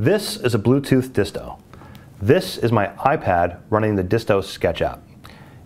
This is a Bluetooth disto. This is my iPad running the Disto Sketch app.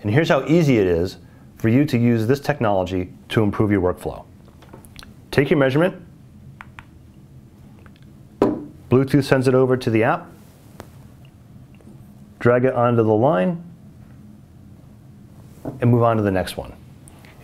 And here's how easy it is for you to use this technology to improve your workflow. Take your measurement, Bluetooth sends it over to the app, drag it onto the line, and move on to the next one.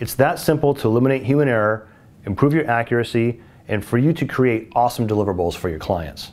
It's that simple to eliminate human error, improve your accuracy, and for you to create awesome deliverables for your clients.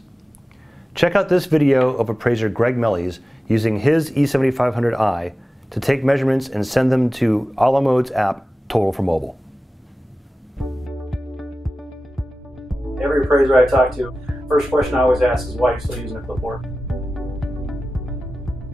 Check out this video of appraiser Greg Mellies using his E7500i to take measurements and send them to a la mode's app, Total for Mobile. Every appraiser I talk to, first question I always ask is why are you still using a clipboard?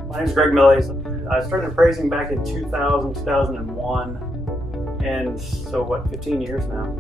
My name is Greg Mellies. I started appraising back in 2000, 2001, and so what, 15 years now.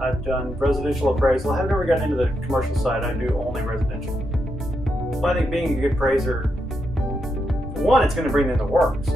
I've done residential appraisal. I've never gotten into the commercial side. I do only residential. Well, I think being a good appraiser, one, it's going to bring in the work. So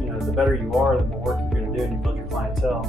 you know, the better you are, the more work you're going to do, and you build your clientele.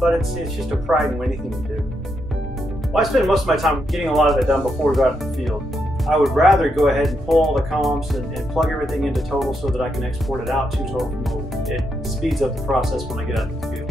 But it's it's just a pride in anything you do. Well, I spend most of my time getting a lot of it done before we go out in the field. I would rather go ahead and pull all the comps and, and plug everything into Total so that I can export it out to Total. It speeds up the process when I get out in the field.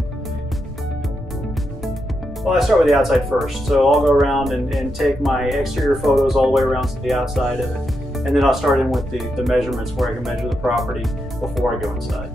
Well, I start with the outside first. So I'll go around and, and take my exterior photos all the way around to the outside of it. And then I'll start in with the, the measurements where I can measure the property before I go inside.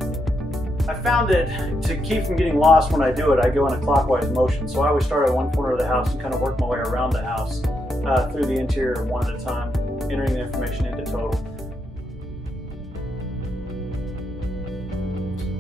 I found that to keep from getting lost when I do it, I go in a clockwise motion. So I always start at one corner of the house and kind of work my way around the house uh, through the interior one at a time, entering the information into total.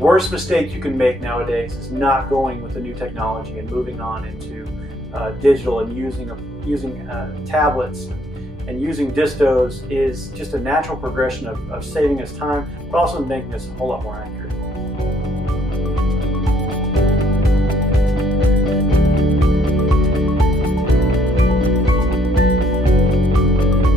Worst mistake you can make nowadays is not going with the new technology and moving on into uh, digital and using using uh, tablets and using distos is just a natural progression of, of saving us time, but also making us a whole lot more accurate.